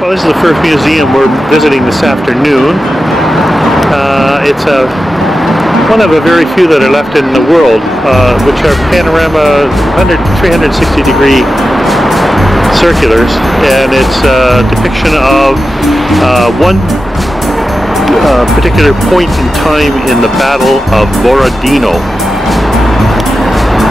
Well, this is the first museum we're visiting this afternoon. Uh, it's a one of a very few that are left in the world, uh, which are panorama 100, 360 degree circulars, and it's a depiction of uh, one uh, particular point in time in the Battle of Borodino.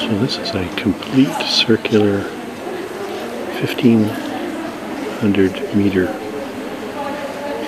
So this is a complete circular 1500 meter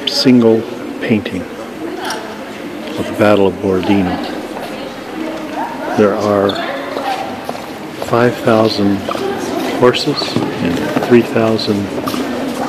single painting of the Battle of Borodino. There are 5,000 horses and 3,000,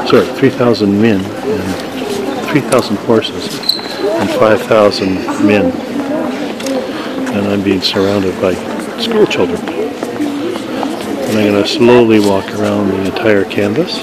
sorry, 3,000 men and 3,000 horses and 5,000 men. And I'm being surrounded by school children. And I'm going to slowly walk around the entire canvas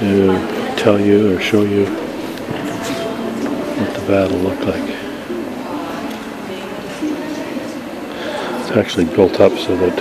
to tell you or show you what the battle looked like. It's actually built up so that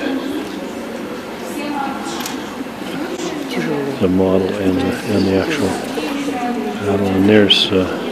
the model and the, and the actual battle. And there's uh,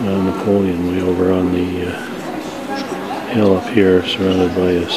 uh, Napoleon way over on the uh, hill up here, surrounded by his,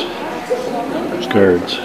his guards.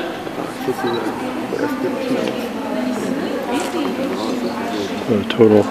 So total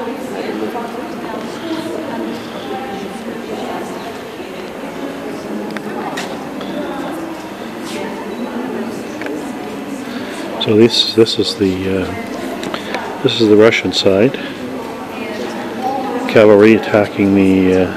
So this this is the uh, this is the Russian side. Cavalry attacking the uh,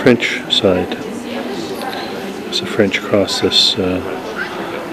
French side. The French cross this uh,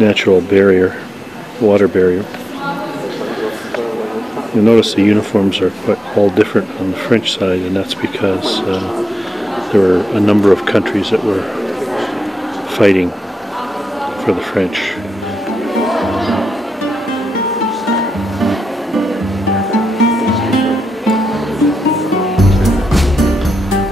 natural barrier, water barrier. You'll notice the uniforms are quite all different on the French side, and that's because uh, there were a number of countries that were fighting for the French.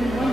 one, one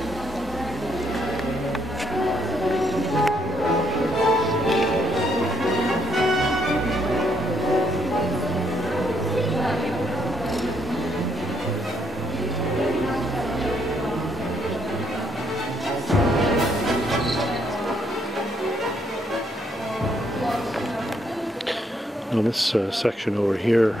Now this uh, section over here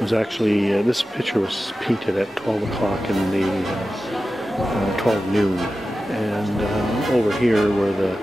was actually, uh, this picture was painted at 12 o'clock in the uh, 12 noon. And um, over here where the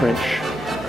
French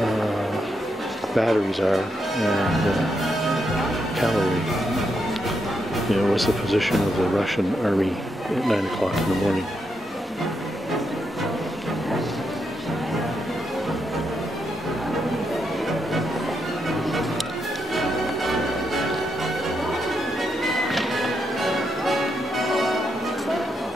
uh, batteries are and uh, cavalry, you know, was the position of the Russian army at 9 o'clock in the morning.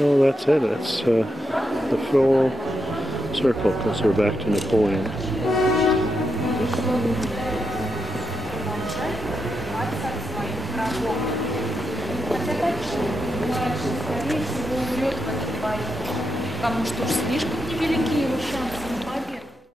no, that's it. That's uh, the full circle because we're back to Napoleon. Потому что уж слишком невелики его шансы.